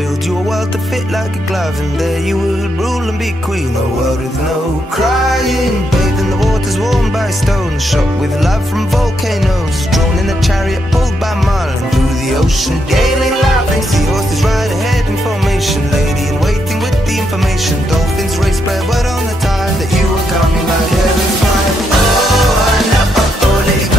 Build you a world to fit like a glove And there you would rule and be queen. A world with no crying Bathed in the waters warmed by stones Shot with love from volcanoes Drawn in a chariot pulled by marlin Through the ocean gate.